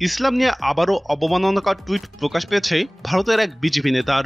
ইসলাম নিয়ে আবারও অবমাননাকর টুইট প্রকাশ পেয়েছে ভারতের এক বিজেপি নেতার।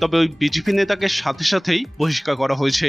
তবে ওই বিজেপি নেতাকে সাথে সাথেই বহিষ্কার করা হয়েছে।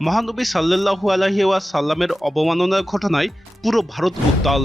মহানবী সাল্লাল্লাহু আলাইহি ওয়া সাল্লামের অবমাননার ঘটনায় পুরো ভারত উত্তাল।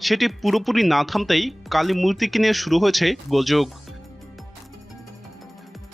সেটি পুরোপুরি না থামতেই কালী মূর্তিকে নিয়ে শুরু হয়েছে গোজোগ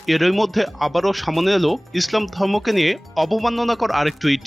এরই মধ্যে আবারও সামনে এলো ইসলাম ধর্মকে নিয়ে অবমাননাকর আরেক টুইট।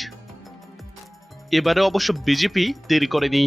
এবারে অবশ্য বিজেপি দেরি করেনি।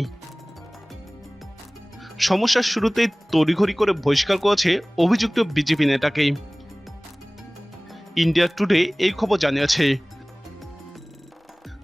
সমস্যার শুরুতেই তড়িঘড়ি করে বহিষ্কার করেছে অভিযুক্ত বিজেপি নেতাকে। ইন্ডিয়া টুডে এই খবর জানিয়েছে।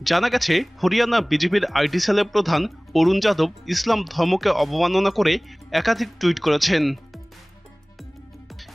জানা গেছে, হরিয়ানা বিজেপির আইটি সেলের প্রধান অরুণ যাদব ইসলাম ধর্মকে অবমাননা করে একাধিক টুইট করেছেন।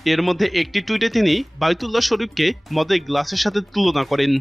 এর মধ্যে একটি টুইটে তিনি বাইতুল্লাহ শরীফকে মদের গ্লাসের সাথে তুলনা করেন।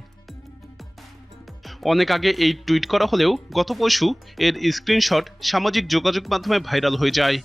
অনেক আগে এই টুইট করা হলেও গত পরশু এর স্ক্রিনশট সামাজিক যোগাযোগ মাধ্যমে ভাইরাল হয়ে যায়।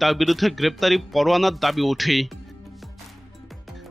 তার বিরুদ্ধে গ্রেপ্তারি পরোয়ানার দাবি ওঠে।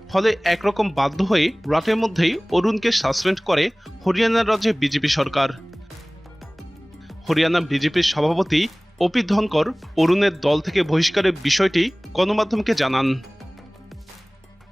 ফলে একরকম বাধ্য হয়ে রাতের মধ্যেই অরুণকে সাসপেন্ড করে হরিয়ানা রাজ্যে বিজেপি সরকার। হরিয়ানা বিজেপির সভাপতি অপি ধনকর অরুণের দল থেকে বহিষ্কারের বিষয়টি গণমাধ্যমকে জানান।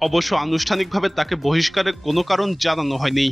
অবশ্য আনুষ্ঠানিকভাবে তাকে বহিষ্কারের কোনো কারণ জানানো হয়নি।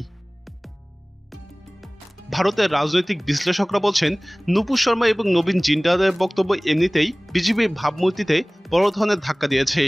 ভারতের রাজনৈতিক বিশ্লেষকরা বলছেন, নুপুর শর্মা এবং নবীন জিন্ডালের বক্তব্য এমনিতেই বিজেপির ভাবমূর্তিতে বড় ধরনের ধাক্কা দিয়েছে।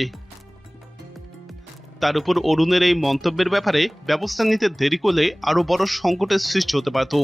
তার উপর অরুণের এই মন্তব্যের ব্যাপারে ব্যবস্থা নিতে দেরি করলে আরও বড় সংকটের সৃষ্টি হতে পারত।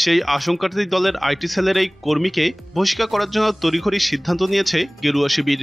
সেই আশঙ্কাটি দলের আইটি সেলের এই কর্মীকে বহিষ্কার করার জন্য তড়িঘড়ি সিদ্ধান্ত নিয়েছে গেরুয়া শিবির।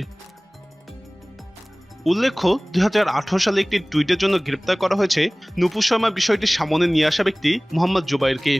উল্লেখ্য, দুই হাজার আঠারো সালে একটি টুইটের জন্য গ্রেপ্তার করা হয়েছে নুপুর শর্মা বিষয়টি সামনে নিয়ে আসা ব্যক্তি মোহাম্মদ জুবাইরকে।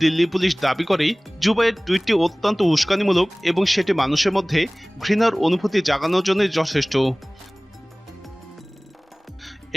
দিল্লি পুলিশ দাবি করে জুবাইয়ের টুইটটি অত্যন্ত উস্কানিমূলক এবং সেটি মানুষের মধ্যে ঘৃণার অনুভূতি জাগানোর জন্য যথেষ্ট।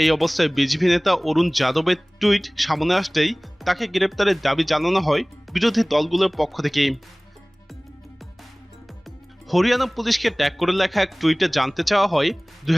এই অবস্থায় বিজেপি নেতা অরুণ যাদবের টুইট সামনে আসতেই তাকে গ্রেপ্তারের দাবি জানানো হয় বিরোধী দলগুলোর পক্ষ থেকে। হরিয়ানা পুলিশকে ট্যাগ করে লেখা এক টুইটে জানতে চাওয়া হয়, দুই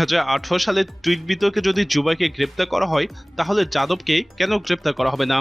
সালের টুইট বিতর্কে যদি জুবাইকে গ্রেপ্তার করা হয়, তাহলে যাদবকে কেন গ্রেপ্তার করা হবে না?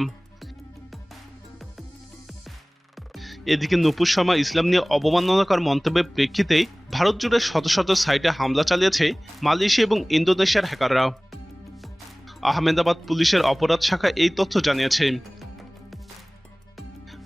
এদিকে নুপুর শর্মা ইসলাম নিয়ে অবমাননাকর মন্তব্যের প্রেক্ষিতেই ভারত জুড়ে শত শত সাইটে হামলা চালিয়েছে মালয়েশিয়া এবং ইন্দোনেশিয়ার হ্যাকাররা। আহমেদাবাদ পুলিশের অপরাধ শাখা এই তথ্য জানিয়েছে।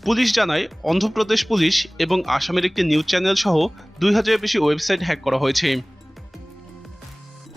পুলিশ জানায়, অন্ধ্রপ্রদেশ পুলিশ এবং আসামের একটি নিউজ চ্যানেল সহ দুই হাজারের বেশি ওয়েবসাইট হ্যাক করা হয়েছে।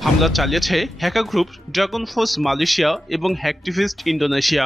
হামলা চালিয়েছে hacker group Dragon Force Malaysia এবং হ্যাকটিভিস্ট ইন্ডোনেশিয়া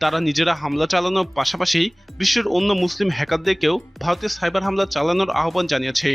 তারা নিজেরা হামলা চালানোর পাশাপাশি বিশ্বের অন্য মুসলিম হ্যাকারদেরকেও ভারতে সাইবার হামলা চালানোর আহ্বান জানিয়েছে।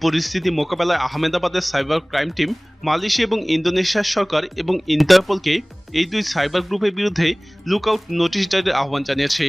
পরিস্থিতি মোকাবেলায় আহমেদাবাদের সাইবার ক্রাইম টিম মালয়েশিয়া এবং ইন্দোনেশিয়ার সরকার এবং ইন্টারপোলকে এই দুই সাইবার গ্রুপের বিরুদ্ধে লুকআউট নোটিশ জারির আহ্বান জানিয়েছে।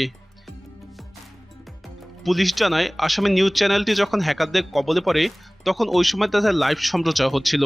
পুলিশ জানায়, আসামের নিউজ চ্যানেলটি যখন হ্যাকারদের কবলে পড়ে, তখন ওই সময় তাদের লাইভ সম্প্রচার হচ্ছিল।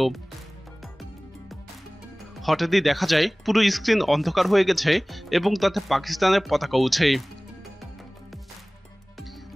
হঠাৎই দেখা যায়, পুরো স্ক্রিন অন্ধকার হয়ে গেছে এবং তাতে পাকিস্তানের পতাকা উঠে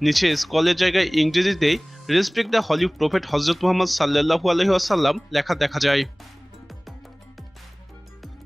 নিচে স্কলের জায়গায় ইংরেজিতে রেসপেক্ট দ্য হলিউড প্রফেট হজরত মোহাম্মদ সাল্লাহু আলহি আসাল্লাম লেখা দেখা যায়।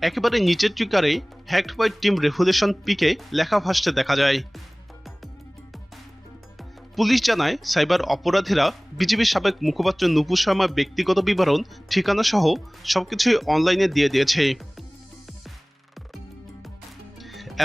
একেবারে নিচের ট্রিকারে hacked by team revolution PK লেখা ভাসতে দেখা যায়। পুলিশ জানায়, সাইবার অপরাধীরা বিজেপির সাবেক মুখপাত্র নুপুর শর্মার ব্যক্তিগত বিবরণ, ঠিকানা সহ সবকিছুই অনলাইনে দিয়ে দিয়েছে।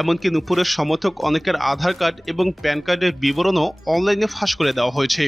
এমনকি নুপুরের সমর্থক অনেকের আধার কার্ড এবং প্যান কার্ডের বিবরণও অনলাইনে ফাঁস করে দেওয়া হয়েছে।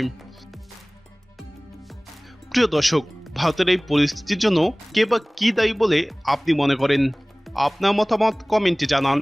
প্রিয় দর্শক ভারতের এই পরিস্থিতির জন্য কে বা কি দায়ী বলে আপনি মনে করেন? আপনার মতামত কমেন্টে জানান।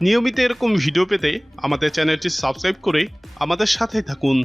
নিয়মিত এরকম ভিডিও পেতে আমাদের চ্যানেলটি সাবস্ক্রাইব করে আমাদের সাথে থাকুন।